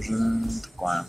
Уже такое.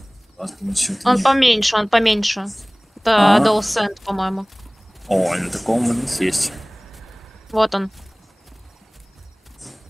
Он поменьше, он поменьше. Это А. Adolescent, по-моему. О, на таком у нас есть. Вот он.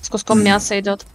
С куском мяса идет.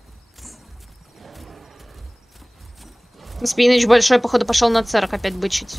Спиныч большой, походу, пошел на церк опять бычить.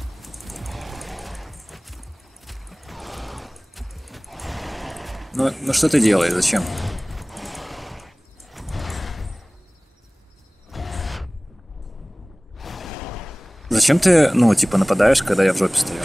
Ну, ну что ты делаешь? Зачем? Зачем ты, ну, типа, нападаешь, когда я в жопе стою?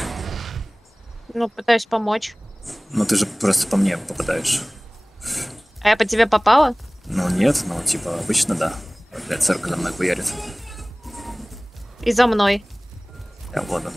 Ну, пытаюсь помочь. Ну, ты же просто по мне попадаешь. А я по тебе попала? Ну, нет, ну, типа, обычно да. Блядь, церковь за мной хуярит. И за мной. Я ладно.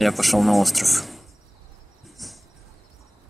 Я пошел на остров.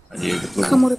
Надеюсь, доплыву. Кому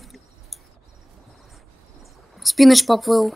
Спиныч поплыл.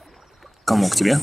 Кому? К тебе?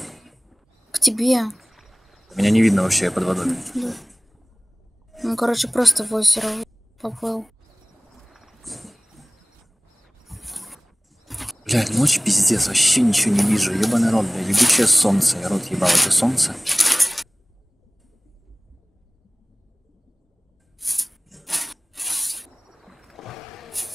Тебе. Меня не видно вообще, я под водой. Ну, короче, просто в озеро поплыл. Блядь, ночь пиздец, вообще ничего не вижу. Ебаный рот, блядь, ебучее солнце. Я рот ебал, это солнце.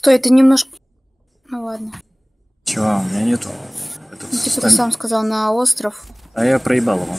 Стой, ты немножко... Ну ладно. Чего, у меня нету. Этот Ну, типа ты стан- сам сказал на остров. А я проебал его.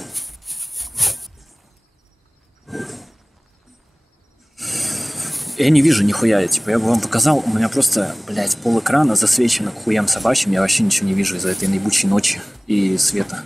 Я не вижу нихуя, типа, я бы вам показал, у меня просто, блядь, пол экрана засвечено к хуям собачьим, я вообще ничего не вижу из-за этой наибучей ночи и света.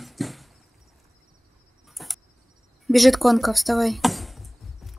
Бежит конка, вставай.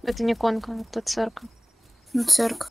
Это не конка, это церковь. Ну, церковь.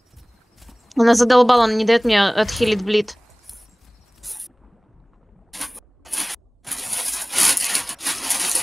Она задолбала, она не дает мне отхилить блит.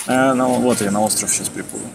А, ну вот я на остров сейчас приплыву.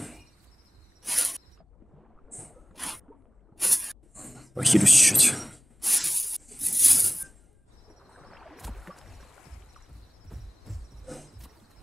Похилюсь чуть-чуть.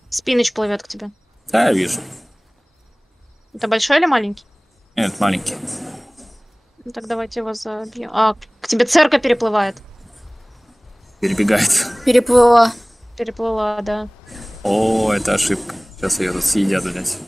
Спиныч плывет к тебе. Да, я вижу. Это большой или маленький? Нет, маленький. Ну так давайте его забьем. А, к тебе церковь переплывает. Перебегает. Переплыла. Переплыла, да. О, это ошибка. Сейчас ее тут съедят, блядь.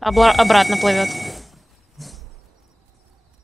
Обла- обратно плывет.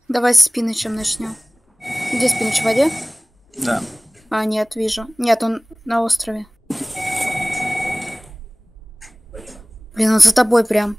Давай с спинычем начнем. Где спиныч в воде? Да. А, нет, вижу. Нет, он на острове. Блин, он за тобой прям.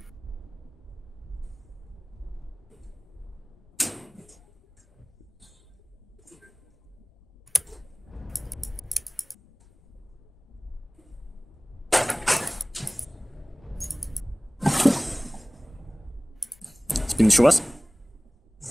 Спиныч у вас?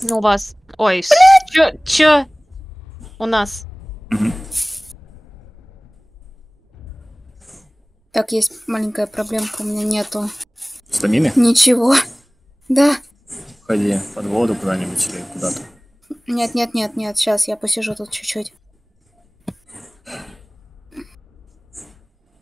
Ну, у вас. Ой, чё, чё? У нас. Так, есть маленькая проблемка, у меня нету Стамины? ничего. Да. Ходи под воду куда-нибудь или куда-то. Нет, нет, нет, нет, сейчас я посижу тут чуть-чуть.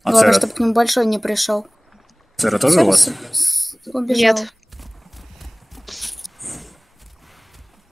А Главное, Цера, чтобы к нему большой не пришел. Цера тоже у вас? Убежал. Нет.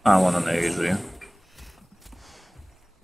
А, вон она, я вижу ее.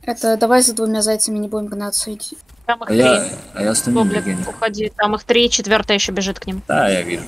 Это давай за двумя зайцами не будем гнаться. Иди. Там их А три. я, а я стамину Гоблик, уходи. Там их три, четвертая еще бежит к ним. Да, я вижу.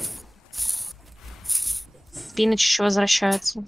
Спиныч еще возвращается.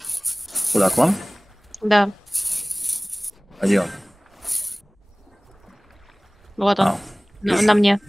Куда, к вам? Да, А где он? вот он. А, на, на мне.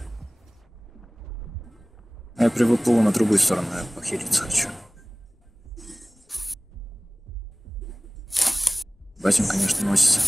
А я приплыву на другую сторону, я похилиться хочу. Батин, конечно, носится.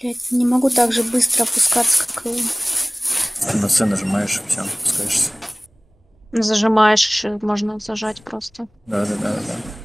Блять, не могу так же быстро опускаться, как и... На С нажимаешь, все, спускаешься. Зажимаешь еще, можно зажать просто. Да, да, да, да.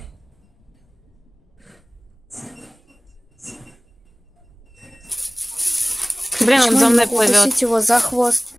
Блин, Почему он за мной плывет. его за хвост.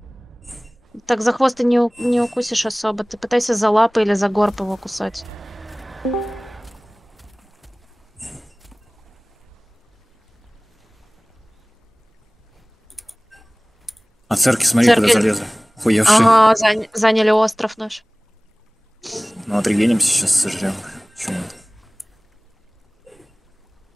Так за хвост ты не, не укусишь особо. Ты пытайся за лапы или за горб его кусать. А церкви, смотри, церкви... куда залезли. Хуевшие. Ага, зан... заняли остров наш. Ну, отрегенимся сейчас, сожрем.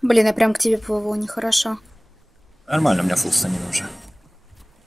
Блин, я прям к тебе плыву, нехорошо. Нормально, у меня фул станина уже.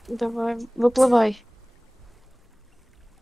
Давай, выплывай.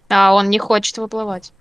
А, он не хочет выплывать.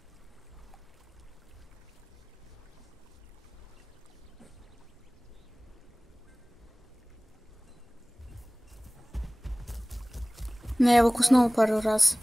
Но я его куснула пару раз.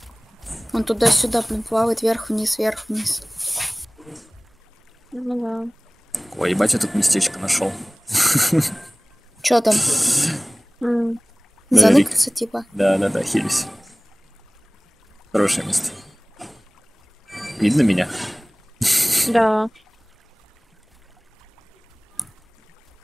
Он туда-сюда, блин, плавает вверх-вниз, вверх-вниз. Ну да. Ой, ебать, я тут местечко нашел. Чё там? М, Да, Заныкаться, типа? Да, да, да, хились. Хорошее место. Видно меня? Да.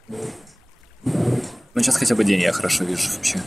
Ну, сейчас хотя бы день я хорошо вижу вообще.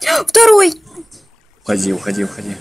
Второй! Уходи, уходи, уходи.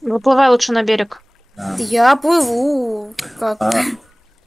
Выплывай лучше на берег. Да. Я плыву. Как? А,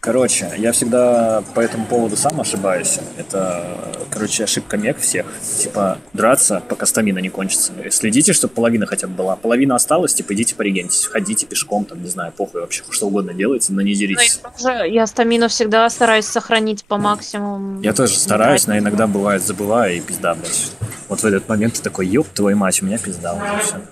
короче, я всегда по этому поводу сам ошибаюсь. Это, короче, ошибка мег всех. Типа, драться, пока стамина не кончится. Следите, чтобы половина хотя бы была. Половина осталась, типа, идите порегентесь. Ходите пешком, там, не знаю, похуй вообще, что угодно делайте, но не Ну, я, деритесь. тоже- я стамину всегда стараюсь сохранить по максимуму. Я тоже стараюсь, но иногда бывает забываю и пизда, блядь. Вот в этот момент ты такой, ёб твою мать, у меня пизда уже все.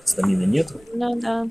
Стамины нет. Да, да.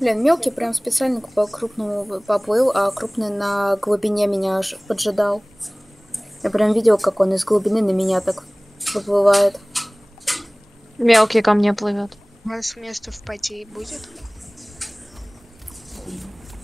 Блин, мелкий прям специально по крупному поплыл, а крупный на глубине меня аж поджидал. Я прям видел, как он из глубины на меня так выплывает. Мелкий ко мне плывет. У вас место в пати будет?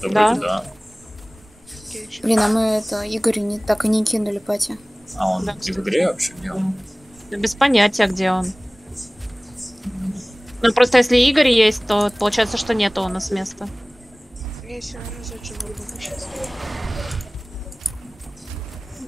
Да, Да. Блин, а мы это Игорю не, так и не кинули пати. А он Да, и в игре вообще где он? Да Без понятия, где он. Ну, просто если Игорь есть, то получается, что нету у нас места. Я все равно заживу буду сейчас.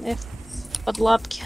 Эх, под лапки.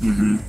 Мгм.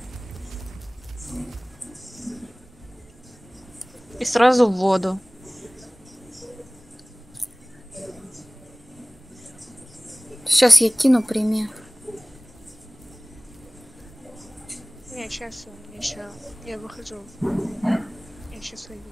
И сразу в воду. Сейчас я кину, прими. Не, сейчас он еще. Я выхожу. Я сейчас войду.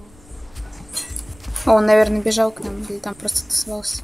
А он, наверное, бежал к нам или там просто тусовался.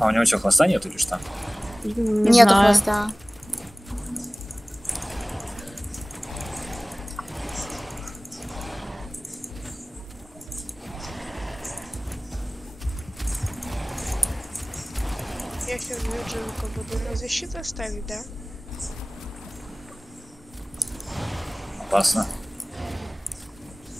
А у него что, хвоста нет или что? Не Нету знаю. хвоста. Я сейчас Virgil буду на защиту ставить, да? Опасно.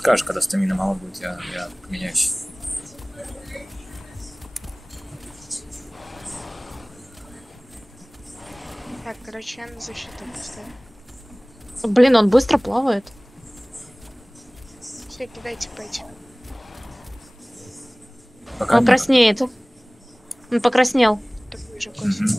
Скажешь, когда стамина мало будет, я, я поменяюсь. Так, короче, я на защиту поставлю. Блин, он быстро плавает. Все, кидайте пати. Пока Он краснеет. Он покраснел.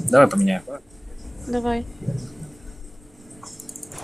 Давай поменяем. Давай.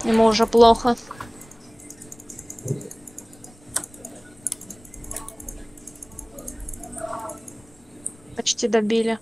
Ему уже плохо. Почти добили.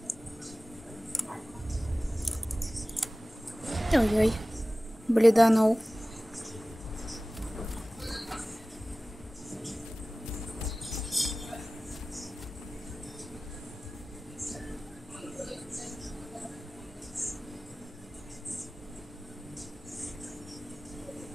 Ой-ой. Бледанул.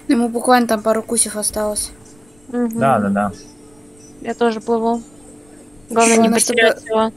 Ему буквально там пару кусев осталось. Мгм. Да, да, да. Я тоже плыву. Главное Ещё не потерять что-то- его.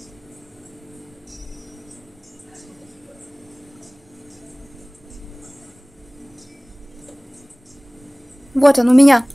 Вот он у меня.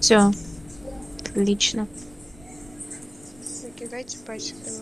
Все. Отлично. Вы кидайте пати. давай.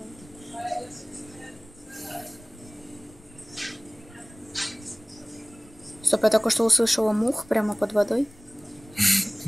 Стоп, я только что услышала мух прямо под водой.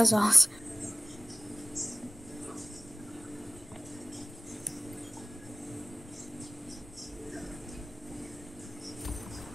показалось.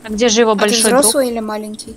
А где же его А ты большой друг? взрослый или маленький?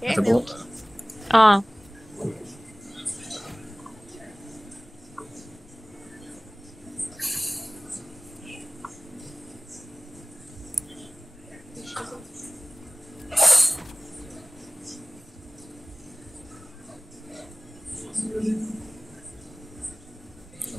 Это был... А,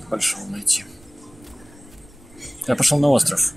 Большого найти. Я пошел на остров.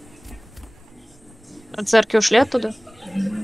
От церкви ушли оттуда?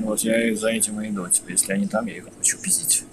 Вот я и за этим и иду. Типа, если они там, я их хочу пиздить.